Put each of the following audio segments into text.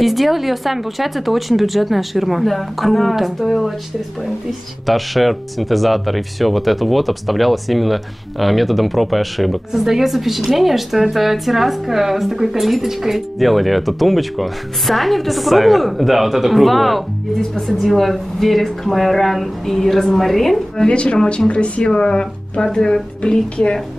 И сделали ее сами. Получается, это очень бюджетная ширма. Да, Круто. она стоила 4,5 тысячи. Торшер, синтезатор и все вот это вот обставлялось именно э, методом проб и ошибок. Создается впечатление, что это терраска с такой калиточкой. Делали эту тумбочку. Сани вот эту сами. круглую? Да, вот эту круглую. Вау! Я здесь посадила вереск, майоран и розмарин. Вечером очень красиво падают блики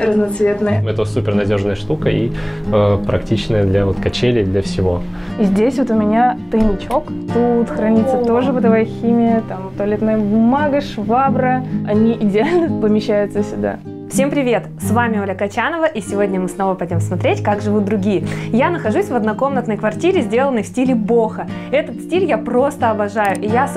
разноцветные. Это супер надежная штука и э, практичная для вот качелей, для всего. И здесь вот у меня тайничок. Тут хранится тоже бытовая химия, там туалетная бумага, швабра. Они идеально помещаются сюда. Всем привет! С вами Оля Качанова, и сегодня мы снова пойдем смотреть, как живут другие. Я нахожусь в однокомнатной квартире, сделанной в стиле бохо. Этот стиль я просто обожаю, и я с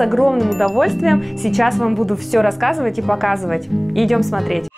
огромным удовольствием сейчас вам буду все рассказывать и показывать. Идем смотреть.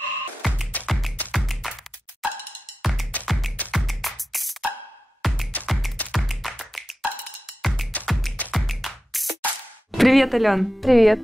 Привет, Ален. Привет.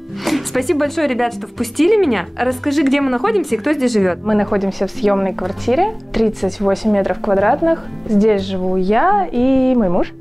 Спасибо большое, ребят, что впустили меня. Расскажи, где мы находимся и кто здесь живет. Мы находимся в съемной квартире, 38 метров квадратных. Здесь живу я и мой муж.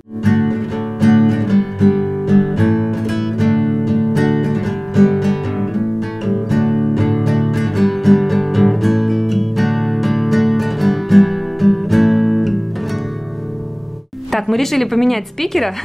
Так, мы решили поменять спикера.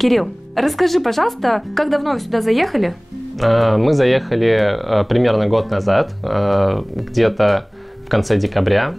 Кирилл, расскажи, пожалуйста, как давно вы сюда заехали? Э, Мы заехали э, примерно год назад, э, где-то в конце декабря,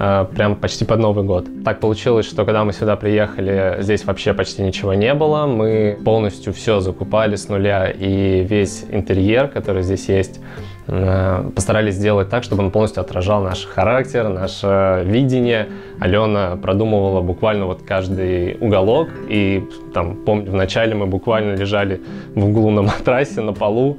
э, прям почти под Новый год. Так получилось, что когда мы сюда приехали, здесь вообще почти ничего не было. Мы полностью все закупали с нуля, и весь интерьер, который здесь есть, постарались сделать так, чтобы он полностью отражал наш характер, наше видение. Алена продумывала буквально вот каждый уголок, и там, помню, вначале мы буквально лежали в углу на матрасе, на полу,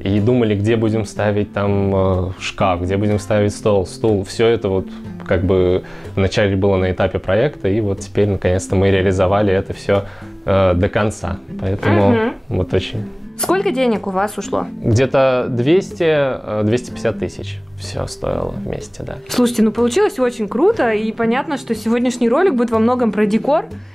и думали, где будем ставить там э, шкаф, где будем ставить стол, стул. Все это вот как бы вначале было на этапе проекта, и вот теперь наконец-то мы реализовали это все э, до конца. Поэтому Мгм. вот очень. Сколько денег у вас ушло? Где-то 200-250 тысяч все стоило вместе, да. Слушайте, ну получилось очень круто, и понятно, что сегодняшний ролик будет во многом про декор.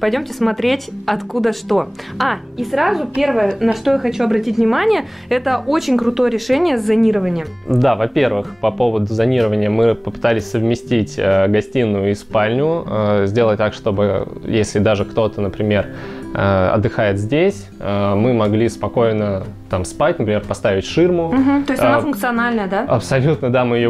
Пойдемте смотреть, откуда что. А, и сразу первое, на что я хочу обратить внимание, это очень крутое решение с зонированием. Да, во-первых, по поводу зонирования мы попытались совместить э, гостиную и спальню, э, сделать так, чтобы если даже кто-то, например, э, отдыхает здесь, э, мы могли спокойно там спать, например, поставить ширму. Мгм, То есть она А, функциональная, да? Абсолютно, да, мы ее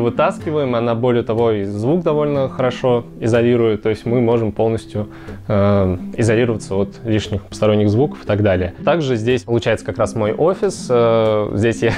вытаскиваем, она более того и звук довольно хорошо изолирует, то есть мы можем полностью э, изолироваться от лишних посторонних звуков и так далее. Также здесь получается как раз мой офис, э, здесь я э,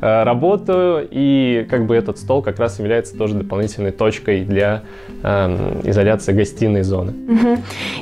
работаю, и как бы этот стол как раз является тоже дополнительной точкой для э, изоляции гостиной зоны.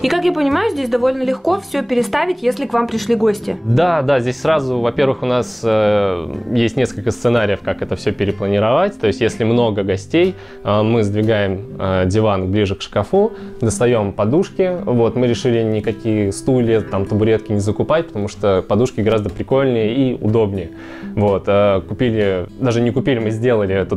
И как я понимаю, здесь довольно легко все переставить, если к вам пришли гости. Да, да, здесь сразу, во-первых, у нас э, есть несколько сценариев, как это все перепланировать. То есть, если много гостей, э, мы сдвигаем э, диван ближе к шкафу, достаем подушки. Вот, мы решили никакие стулья, там, табуретки не закупать, потому что подушки гораздо прикольнее и удобнее. Вот, э, купили, даже не купили, мы сделали эту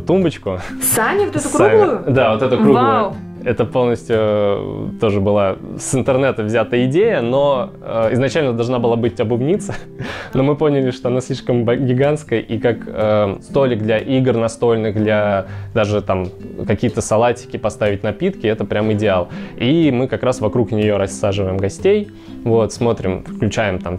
тумбочку. Сани, вот эту Сами. круглую? Да, вот эту круглую. Вау. Это полностью э, тоже была с интернета взята идея, но э, изначально должна была быть обувница, но мы поняли, что она слишком гигантская, и как э, столик для игр настольных, для даже там какие-то салатики поставить, напитки, это прям идеал. И мы как раз вокруг нее рассаживаем гостей, вот, смотрим, включаем там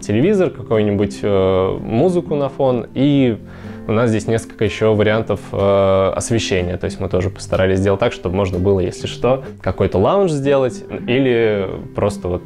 телевизор, какую-нибудь э, музыку на фон, и у нас здесь несколько еще вариантов э, освещения, то есть мы тоже постарались сделать так, чтобы можно было, если что, какой-то лаунж сделать или просто вот,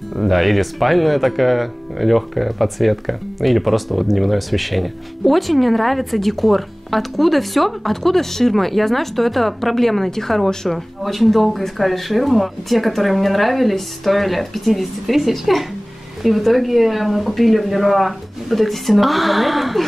да, или спальная такая легкая подсветка, или просто вот дневное освещение. Очень мне нравится декор. Откуда все? Откуда ширма? Я знаю, что это проблема найти хорошую. Очень долго искали ширму. Те, которые мне нравились, стоили от 50 тысяч. И в итоге мы купили в Леруа вот эти стеновые панели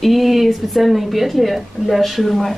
и специальные петли для ширмы.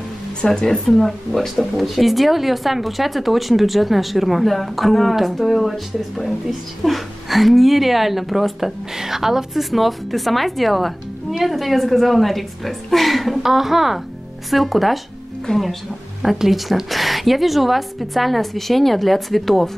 Соответственно, вот что И получилось. сделали ее сами. Получается, это очень бюджетная ширма. Да, Круто. она стоила 4,5 тысячи. Нереально просто. А ловцы снов ты сама сделала? Нет, это я заказала на Алиэкспресс. Ага. Ссылку дашь? Конечно. Отлично. Я вижу у вас специальное освещение для цветов.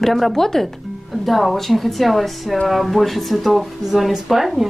Прям работает? Да, очень хотелось э, больше цветов в зоне спальни,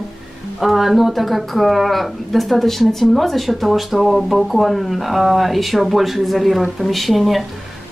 но так как э, достаточно темно за счет того, что балкон а, еще больше изолирует помещение,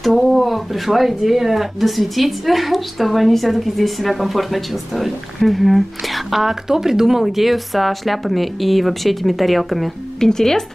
то пришла идея досветить, чтобы они все-таки здесь себя комфортно чувствовали. Мгм. А кто придумал идею со шляпами и вообще этими тарелками? Пинтерест?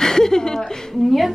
А, Нет,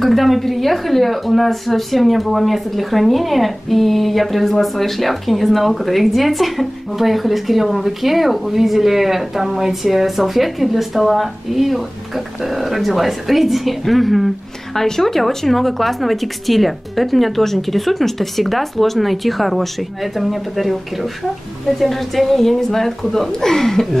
когда мы переехали, у нас совсем не было места для хранения, и я привезла свои шляпки, не знала, куда их деть. Мы поехали с Кириллом в Икею, увидели там эти салфетки для стола, и вот как-то родилась эта идея. Мгм. А еще у тебя очень много классного текстиля. Это меня тоже интересует, потому что всегда сложно найти хороший. Это мне подарил Кирюша на день рождения, я не знаю, откуда он. Из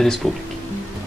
республики.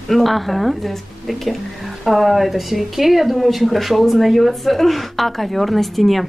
Ну, Ага. да, из республики. А, это все Икея, я думаю, очень хорошо узнается. А ковер на стене.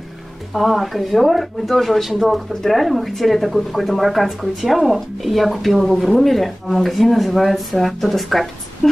А, ковер. Мы тоже очень долго подбирали. Мы хотели такую какую-то марокканскую тему. И я купила его в Румере. Магазин называется «Кто-то скапец».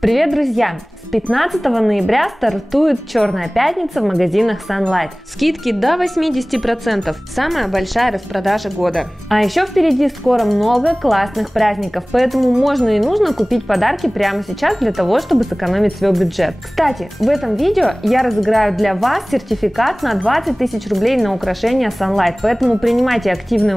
Привет, друзья! С 15 ноября стартует Черная пятница в магазинах Sunlight. Скидки до 80%. Самая большая распродажа года. А еще впереди скоро много классных праздников, поэтому можно и нужно купить подарки прямо сейчас для того, чтобы сэкономить свой бюджет. Кстати, в этом видео я разыграю для вас сертификат на 20 тысяч рублей на украшения Sunlight, поэтому принимайте активное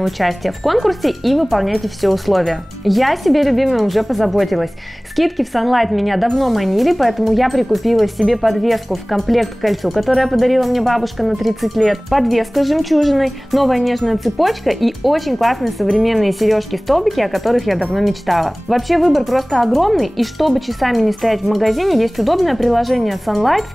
участие в конкурсе и выполняйте все условия. Я себе, любимая, уже позаботилась. Скидки в Sunlight меня давно манили, поэтому я прикупила себе подвеску в комплект кольцу, которое подарила мне бабушка на 30 лет, подвеска с жемчужиной, новая нежная цепочка и очень классные современные сережки-столбики, о которых я давно мечтала. Вообще выбор просто огромный, и чтобы часами не стоять в магазине, есть удобное приложение Sunlight, в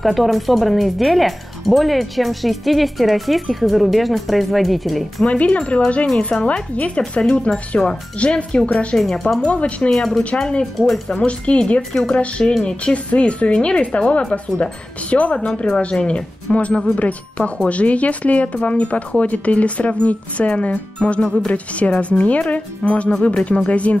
котором собраны изделия более чем 60 российских и зарубежных производителей. В мобильном приложении Sunlight есть абсолютно все. Женские украшения, помолвочные и обручальные кольца, мужские и детские украшения, часы, сувениры и столовая посуда. Все в одном приложении. Можно выбрать похожие, если это вам не подходит, или сравнить цены. Можно выбрать все размеры. Можно выбрать магазин,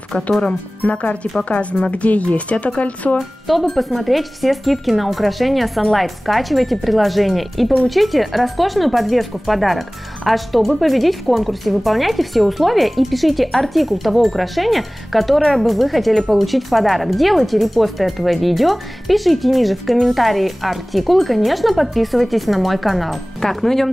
в котором на карте показано, где есть это кольцо. Чтобы посмотреть все скидки на украшения Sunlight, скачивайте приложение и получите роскошную подвеску в подарок. А чтобы победить в конкурсе, выполняйте все условия и пишите артикул того украшения, которое бы вы хотели получить в подарок. Делайте репосты этого видео, пишите ниже в комментарии артикул и, конечно, подписывайтесь на мой канал. Так, ну идем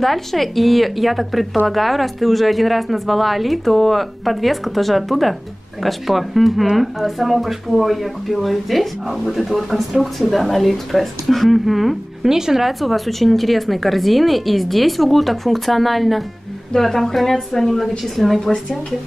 дальше. И я так предполагаю, раз ты уже один раз назвала Али, то подвеска тоже оттуда? Кашпо. Мгм. А само кашпо я купила здесь, а вот эту вот конструкцию, да, на Алиэкспресс. Мгм. Мне еще нравятся у вас очень интересные корзины, и здесь в углу так функционально. Да, там хранятся немногочисленные пластинки,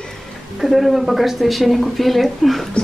которые мы пока что еще не купили.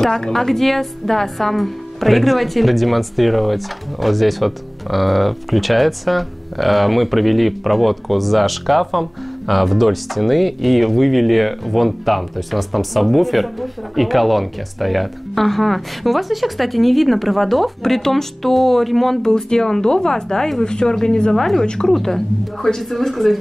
Так, а где, да, сам проигрыватель? Продемонстрировать. Вот здесь вот э, включается. Э, мы провели проводку за шкафом вдоль стены и вывели вон там. То есть у нас там сабвуфер и колонки стоят. Ага. У вас вообще, кстати, не видно проводов, при том, что ремонт был сделан до вас, да, и вы все организовали, очень круто. Хочется высказать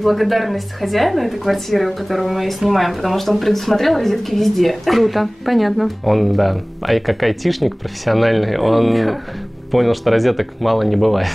благодарность хозяину этой квартиры, которую мы снимаем, потому что он предусмотрел розетки везде. Круто, понятно. Он, да, ай, как айтишник профессиональный, он понял, что розеток мало не бывает.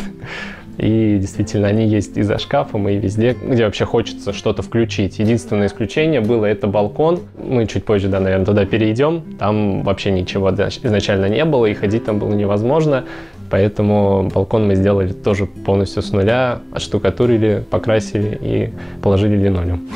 И действительно, они есть и за шкафом, и везде, где вообще хочется что-то включить. Единственное исключение было это балкон. Мы чуть позже, да, наверное, туда перейдем. Там вообще ничего изначально не было, и ходить там было невозможно. Поэтому балкон мы сделали тоже полностью с нуля, отштукатурили, покрасили и положили линолеум.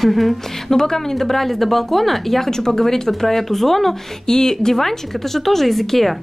Ну, пока мы не добрались до балкона, я хочу поговорить вот про эту зону. И диванчик, это же тоже из Икеа,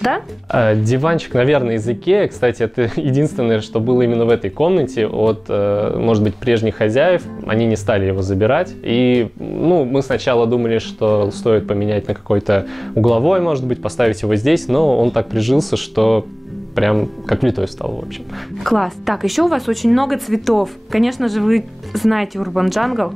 да? А, Диванчик, наверное, из Икеи. Кстати, это единственное, что было именно в этой комнате от, э, может быть, прежних хозяев. Они не стали его забирать. И, ну, мы сначала думали, что стоит поменять на какой-то угловой, может быть, поставить его здесь, но он так прижился, что прям как влитой стал, в общем. Класс. Так, еще у вас очень много цветов. Конечно же, вы знаете Urban Jungle.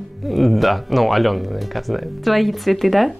Да, ну, Алена наверняка знает. Твои цветы, да?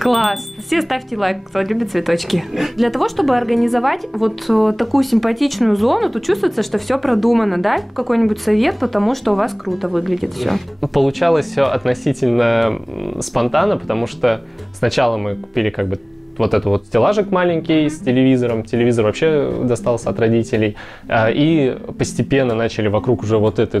Класс. Все ставьте лайк, кто любит цветочки. Для того, чтобы организовать вот э, такую симпатичную зону, тут чувствуется, что все продумано, да? Какой-нибудь совет, потому что у вас круто выглядит все. Получалось все относительно спонтанно, потому что сначала мы купили как бы вот этот вот стеллажик маленький с телевизором. Телевизор вообще достался от родителей. А, и постепенно начали вокруг уже вот этой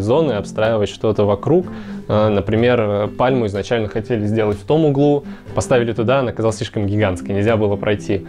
зоны обстраивать что-то вокруг. А, например, пальму изначально хотели сделать в том углу, поставили туда, она оказалась слишком гигантской, нельзя было пройти.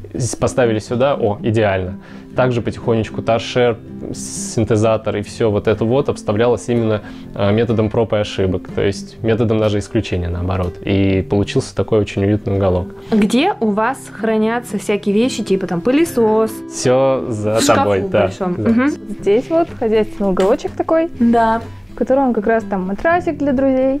Поставили сюда, о, идеально. Также потихонечку торшер, синтезатор и все вот это вот обставлялось именно а, методом проб и ошибок, то есть методом даже исключения наоборот. И получился такой очень уютный уголок. Где у вас хранятся всякие вещи, типа там пылесос? Все за в тобой, да. большом. да. Мгм. Здесь вот хозяйственный уголочек такой, Да. в котором как раз там матрасик для друзей.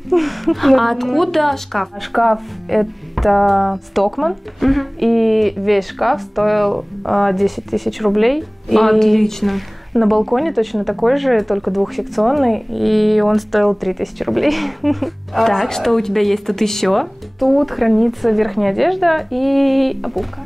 А откуда шкаф? А Шкаф это Стокман, Мгм. и весь шкаф стоил а, 10 тысяч рублей. И Отлично. На балконе точно такой же, только двухсекционный, и он стоил 3000 рублей. Так, что у тебя есть тут еще? Тут хранится верхняя одежда и обувка.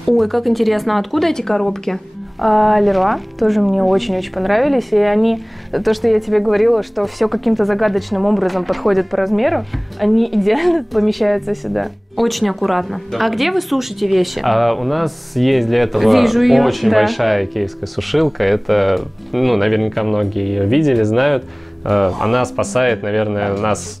Ой, как интересно, откуда эти коробки? А Леруа тоже мне очень-очень понравились, и они, то, что я тебе говорила, что все каким-то загадочным образом подходит по размеру, они идеально помещаются сюда. Очень аккуратно. А где вы сушите вещи? А у нас есть для этого Вижу её, очень да. большая икеевская сушилка. Это, ну, наверняка многие ее видели, знают. Э, Она спасает, наверное, нас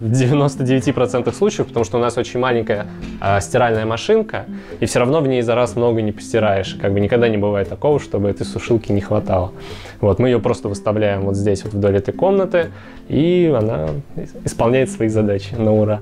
в 99% случаев, потому что у нас очень маленькая а, стиральная машинка, и все равно в ней за раз много не постираешь. Как бы никогда не бывает такого, чтобы этой сушилки не хватало. Вот, мы ее просто выставляем вот здесь, вот вдоль этой комнаты, и она исполняет свои задачи на ура.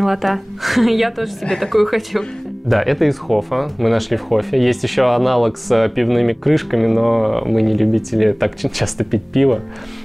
Милота? Я тоже себе такую хочу. Да, это из Хофа. Мы нашли в Хофе. Есть еще аналог с э, пивными крышками, но мы не любители так часто пить пиво.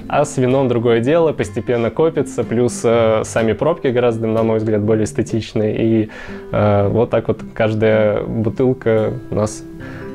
А с вином другое дело, постепенно копится, плюс э, сами пробки гораздо, на мой взгляд, более эстетичные. И э, вот так вот каждая бутылка у нас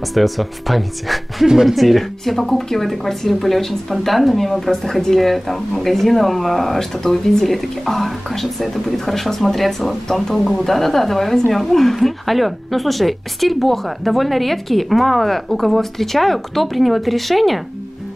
остается в памяти в квартире. Все покупки в этой квартире были очень спонтанными. Мы просто ходили там по магазинам, э, что-то увидели и такие, а, кажется, это будет хорошо смотреться вот в том-то углу. Да-да-да, давай возьмем. Алло, ну слушай, стиль боха довольно редкий, мало у кого встречаю. Кто принял это решение?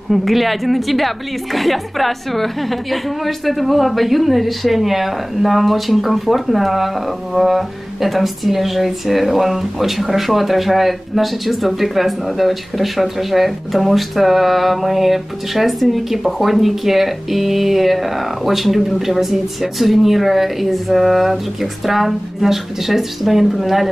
Глядя на тебя близко, я спрашиваю. Я думаю, что это было обоюдное решение. Нам очень комфортно в этом стиле жить. Он очень хорошо отражает наше чувство прекрасного, да, очень хорошо отражает. Потому что мы путешественники, походники и э, очень любим привозить сувениры из э, других стран, из наших путешествий, чтобы они напоминали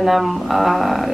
нам о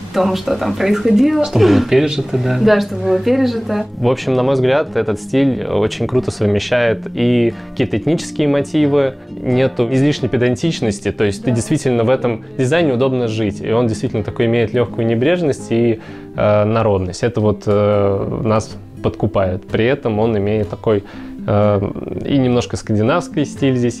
том, что там происходило. Что было пережито, да. Да, что было пережито. В общем, на мой взгляд, этот стиль очень круто совмещает и какие-то этнические мотивы, нету излишней педантичности, то есть ты действительно в этом дизайне удобно жить, и он действительно такой имеет легкую небрежность и э, народность. Это вот э, нас подкупает. При этом он имеет такой и немножко скандинавский стиль здесь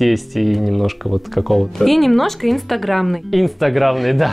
есть, и немножко вот какого-то И немножко инстаграмный. инстаграмный, да.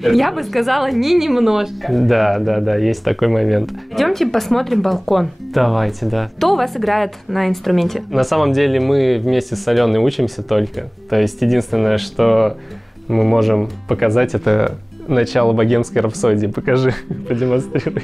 Я бы сказала, не немножко. Да, да, да, есть такой момент. Идемте посмотрим балкон. Давайте, да. Кто у вас играет на инструменте? На самом деле мы вместе с Аленой учимся только. То есть единственное, что мы можем показать, это начало богемской рапсодии. Покажи, продемонстрируй.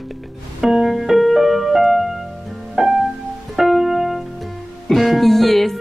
Есть.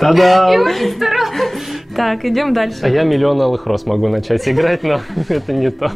Та-дам! Так, идем А дальше. я миллион алых роз могу начать играть, но это не то.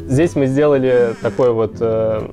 Здесь мы сделали такой вот э,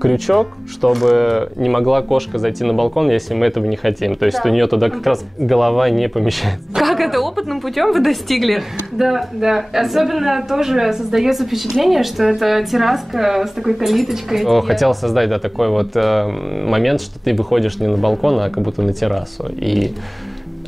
крючок, чтобы не могла кошка зайти на балкон, если мы этого не хотим. То есть у нее туда как раз голова не помещается. Как это опытным путем вы достигли? Да, да. Особенно тоже создается впечатление, что это терраска с такой калиточкой. О, хотел создать, да, такой вот э, момент, что ты выходишь не на балкон, а как будто на террасу. И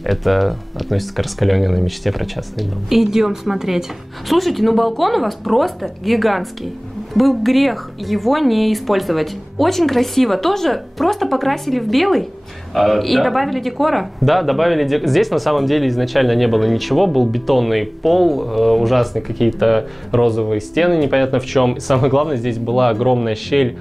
это относится к раскаленной мечте про частный дом. Идем смотреть. Слушайте, ну балкон у вас просто гигантский. Был грех его не использовать. Очень красиво. Тоже просто покрасили в белый А, И да. добавили декора? Да, добавили. дек- Здесь на самом деле изначально не было ничего, был бетонный пол, э, ужасные какие-то розовые стены, непонятно в чем. И самое главное, здесь была огромная щель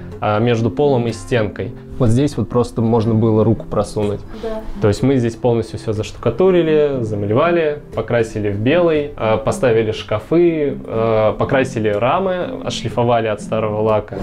а, между полом и стенкой. Вот здесь вот просто можно было руку просунуть. Да. То есть мы здесь полностью все заштукатурили, замалевали, покрасили в белый, э, поставили шкафы, э, покрасили рамы, отшлифовали от старого лака.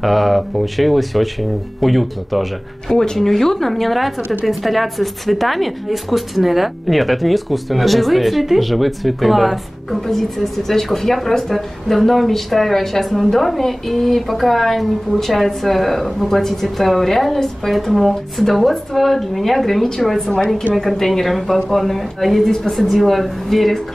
Э, Получилось очень уютно тоже. Очень уютно. Мне нравится вот эта инсталляция с цветами. Искусственные, да? Нет, это не искусственно. это Живые настоящие. цветы? Живые цветы, Класс. Композиция из цветочков. Я просто давно мечтаю о частном доме, и пока не получается воплотить это в реальность, поэтому садоводство для меня ограничивается маленькими контейнерами балконными. Я здесь посадила вереск,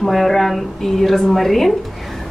майоран и розмарин.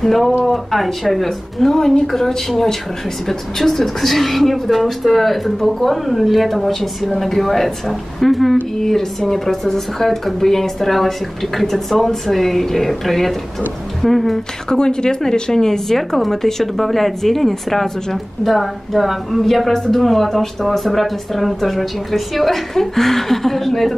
Но... А, еще овес. Но они, короче, не очень хорошо себя тут чувствуют, к сожалению, потому что этот балкон летом очень сильно нагревается. Мгм. И растения просто засыхают, как бы я не старалась их прикрыть от солнца или проветрить тут. Мгм. Какое интересное решение с зеркалом. Это еще добавляет зелени сразу же. Да, да. Я просто думала о том, что с обратной стороны тоже очень красиво. Нужно это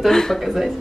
тоже показать.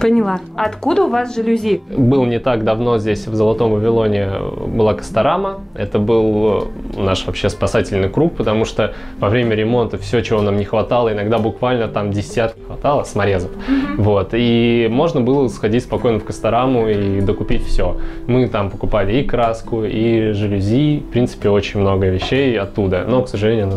Поняла. Откуда у вас жалюзи? Был не так давно здесь, в Золотом Вавилоне, была Косторама. Это был э, наш вообще спасательный круг, потому что во время ремонта все, чего нам не хватало, иногда буквально там десятки хватало саморезов. Вот. И можно было сходить спокойно в Костораму и докупить все. Мы там покупали и краску, и жалюзи. В принципе, очень много вещей оттуда. Но, к сожалению, она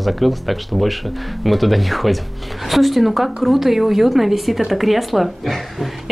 закрылась, так что больше мы туда не ходим. Слушайте, ну как круто и уютно висит это кресло.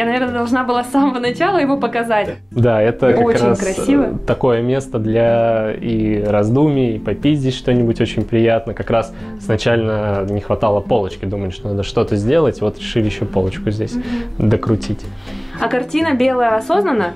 Я, наверное, должна была с самого начала его показать. Да, это как Очень раз красиво. э, такое место для и раздумий, и попить здесь что-нибудь очень приятно. Как раз сначала не хватало полочки, думали, что надо что-то сделать, вот решили еще полочку здесь докрутить. А картина белая осознанно?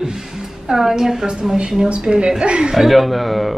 А, нет, просто мы еще не успели. Алена,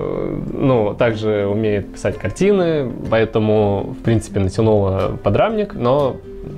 ну, также умеет писать картины, поэтому, в принципе, натянула подрамник, но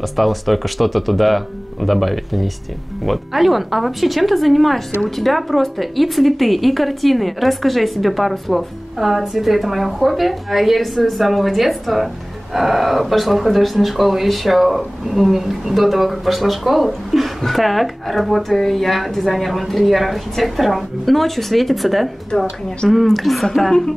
осталось только что-то туда добавить, нанести. Вот. Ален, а вообще чем ты занимаешься? У тебя просто и цветы, и картины. Расскажи себе пару слов. А, Цветы — это мое хобби. А, Я рисую с самого детства. А, Пошла в художественную школу еще м, до того, как пошла в школу. Так. Работаю я дизайнером интерьера, архитектором. Ночью светится, да? Да, конечно. М, красота.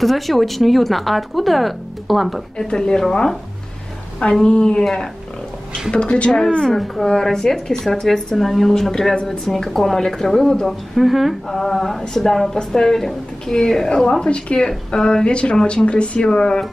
Тут вообще очень уютно. А откуда лампы? Это Леруа. Они подключаются к розетке, соответственно, не нужно привязываться ни к какому электровыводу. Мгм. А, Сюда мы поставили вот такие лампочки. А, Вечером очень красиво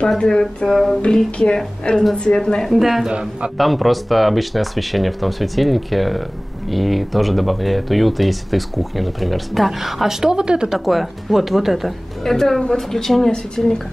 падают а, блики разноцветные. Да. А там просто обычное освещение в том светильнике и тоже добавляет уюта, если ты из кухни, например, Да. А что вот это такое? Вот, вот это. Это вот включение светильника.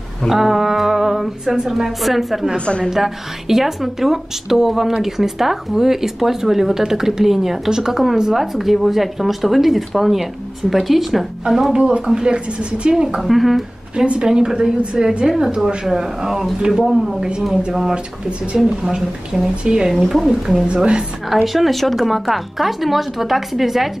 А, Сенсорная панель. Сенсорная панель, да. И я смотрю, что во многих местах вы использовали вот это крепление. Тоже как оно называется, где его взять? Потому что выглядит вполне симпатично. Оно было в комплекте со светильником. Мгм. В принципе, они продаются и отдельно тоже. А, В любом магазине, где вы можете купить светильник, можно такие найти. Я не помню, как они называются. А еще насчет гамака. Каждый может вот так себе взять и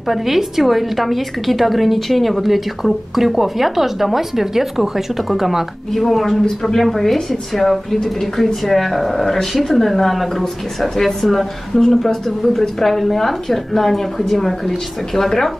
подвесить его, или там есть какие-то ограничения вот для этих крю- крюков. Я тоже домой себе в детскую хочу такой гамак. Его можно без проблем повесить. э, Плиты перекрытия э, рассчитаны на нагрузки. Соответственно, нужно просто выбрать правильный анкер на необходимое количество килограмм.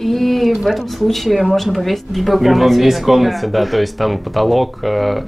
И в этом случае можно повесить в любой В любом комнате. есть комнате, Да. да, то есть там потолок э,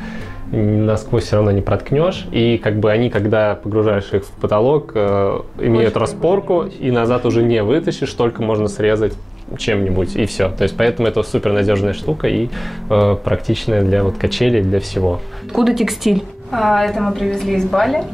насквозь все равно не проткнешь, и как бы они, когда погружаешь их в потолок, э, имеют Очень распорку, и назад уже не вытащишь, только можно срезать чем-нибудь, и все. То есть поэтому это супер надежная штука и э, практичная для вот качелей, для всего. Откуда текстиль? А, это мы привезли из Бали.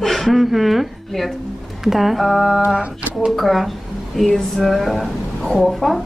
Плед. Да. А, шкурка из э, Hoff а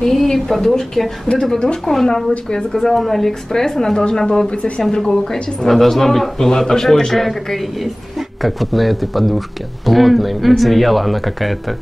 и подушки. Вот эту подушку, наволочку я заказала на Алиэкспресс, она должна была быть совсем другого качества. Она должна быть была уже такой же. такая, какая есть. Как вот на этой подушке. Плотный Мгм. материал, она какая-то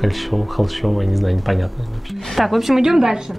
холщовая, холщовая, не знаю, непонятная вообще. Так, в общем, идем дальше.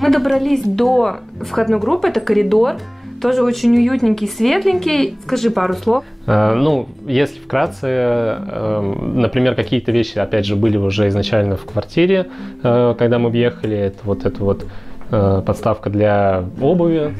Мы добрались до входной группы, это коридор. Тоже очень уютненький, светленький. Скажи пару слов. Э, Ну, если вкратце, э, например, какие-то вещи, опять же, были уже изначально в квартире, э, когда мы въехали, это вот это вот э, подставка для обуви.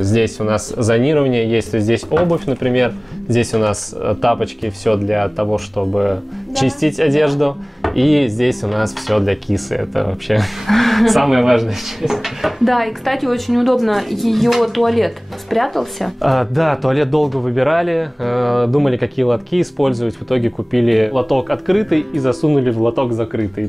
Здесь у нас зонирование есть, здесь обувь, например. Здесь у нас тапочки, все для того, чтобы чистить одежду. И здесь у нас все для кисы. Это вообще самая важная часть. Да, и, кстати, очень удобно ее туалет спрятался. А, да, туалет долго выбирали, э, думали, какие лотки использовать. В итоге купили лоток открытый и засунули в лоток закрытый. И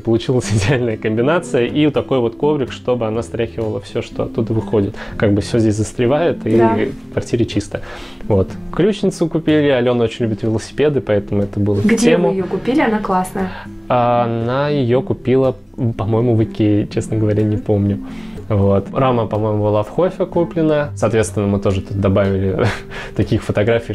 получилась идеальная комбинация. И вот такой вот коврик, чтобы она стряхивала все, что оттуда выходит. Как бы все здесь застревает, и Да. в квартире чисто. Вот. Ключницу купили. Алена очень любит велосипеды, поэтому это было в Где тему. вы ее купили? Она классная. Она ее купила, по-моему, в Икее, честно говоря, не помню. Вот. Рама, по-моему, была в Хофе куплена. Соответственно, мы тоже тут добавили таких фотографий,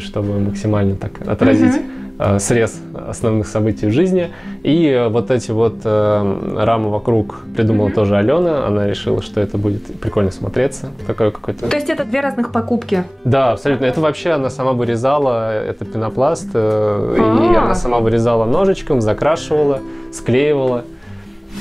чтобы максимально так отразить э, срез основных событий в жизни. И вот эти вот э, рамы вокруг придумала тоже Алена. Она решила, что это будет прикольно смотреться. Такое какое-то То есть это две разных покупки. да, абсолютно. Это вообще она сама вырезала, это пенопласт, э, и А. она сама вырезала ножичком, закрашивала, склеивала.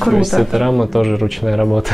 То есть Круто. эта рама тоже ручная работа.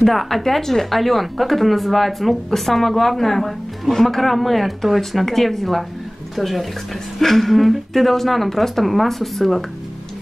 Да, опять же, Ален, как это называется? Ну, самое главное... Макраме, точно. Где взяла? Тоже Алиэкспресс. Мгм. Ты должна нам просто массу ссылок.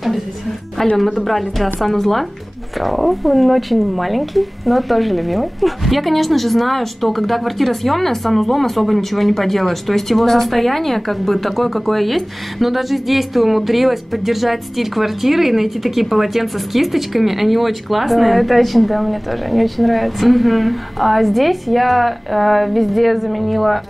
Обязательно. Ален, мы добрались до санузла. Да, он очень маленький, но тоже любимый. Я, конечно же, знаю, что когда квартира съемная, с санузлом особо ничего не поделаешь. То есть его Да. состояние как бы такое, какое есть. Но даже здесь ты умудрилась поддержать стиль квартиры и найти такие полотенца с кисточками. Они очень Да, классные. это очень, да, мне тоже, они очень нравятся. Мгм. А здесь я э, везде заменила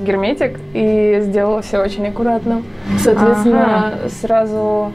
герметик и сделала все очень аккуратно. Соответственно, сразу а,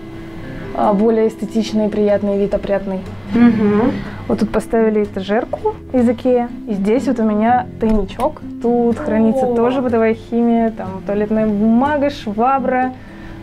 более эстетичный, приятный вид, опрятный. Мгм. Вот тут поставили этажерку из Икеи. И здесь вот у меня тайничок. Тут хранится О. тоже бытовая химия, там туалетная бумага, швабра,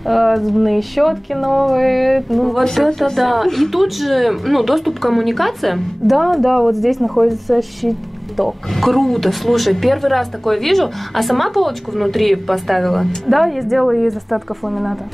э, зубные щетки новые. Ну, Вот всё- это всё- да. И тут же, ну, доступ к коммуникациям. Да, да, вот здесь находится щиток. Круто, слушай, первый раз такое вижу. А сама полочку внутри поставила? Да, я сделала ее из остатков ламината.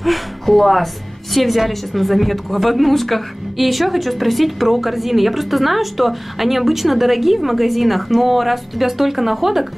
Класс. Все взяли сейчас на заметку об однушках. И еще хочу спросить про корзины. Я просто знаю, что они обычно дорогие в магазинах, но раз у тебя столько находок,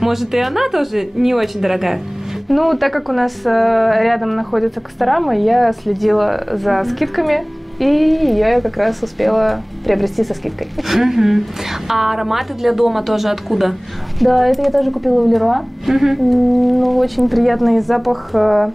может и она тоже не очень дорогая. Ну, так как у нас э, рядом находится Косторама, я следила за скидками, и я как раз успела приобрести со скидкой. А ароматы для дома тоже откуда? Да, это я тоже купила в Леруа. М, Ну, очень приятный запах э,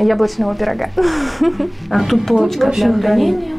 яблочного пирога. А тут полочка для хранения.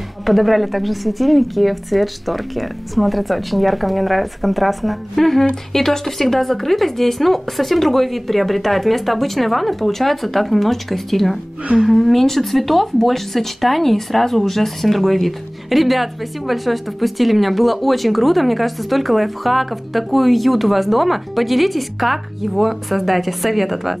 Подобрали также светильники в цвет шторки. Смотрится очень ярко, мне нравится, контрастно. Мгм. И то, что всегда закрыто здесь, ну, совсем другой вид приобретает. Вместо обычной ванны получается так немножечко стильно. Мгм. Меньше цветов, больше сочетаний, и сразу уже совсем другой вид. Ребят, спасибо большое, что впустили меня. Было очень круто. Мне кажется, столько лайфхаков, такой уют у вас дома. Поделитесь, как его создать. Совет от вас.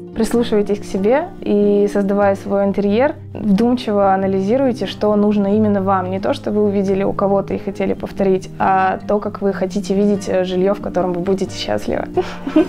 Прислушивайтесь к себе и, создавая свой интерьер, вдумчиво анализируйте, что нужно именно вам. Не то, что вы увидели у кого-то и хотели повторить, а то, как вы хотите видеть э, жилье, в котором вы будете счастливы.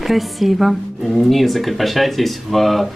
Спасибо. Не закрепощайтесь в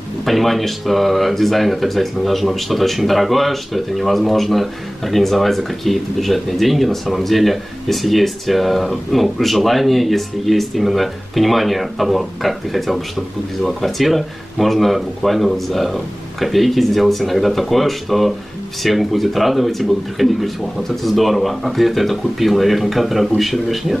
понимании, что дизайн это обязательно должно быть что-то очень дорогое, что это невозможно организовать за какие-то бюджетные деньги. На самом деле, если есть э, ну, желание, если есть именно понимание того, как ты хотел бы, чтобы выглядела квартира, можно буквально вот за копейки сделать иногда такое, что всем будет радовать и будут приходить и говорить, о, вот это здорово, а где ты это купил? Наверняка дорогущее. Ты говоришь, нет.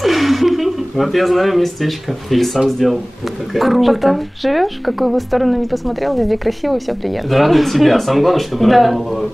Вот я знаю местечко. Или сам сделал. Вот такая. Круто. Потом живешь, в какую бы сторону не посмотрел, везде красиво, все приятно. Это радует тебя. Самое главное, чтобы Да. радовало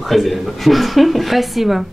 хозяина. Спасибо.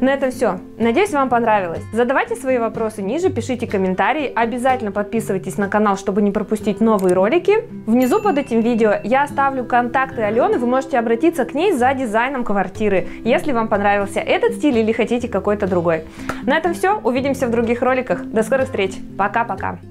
На этом все. Надеюсь, вам понравилось. Задавайте свои вопросы ниже, пишите комментарии. Обязательно подписывайтесь на канал, чтобы не пропустить новые ролики. Внизу под этим видео я оставлю контакты Алены. Вы можете обратиться к ней за дизайном квартиры, если вам понравился этот стиль или хотите какой-то другой. На этом все. Увидимся в других роликах. До скорых встреч. Пока-пока.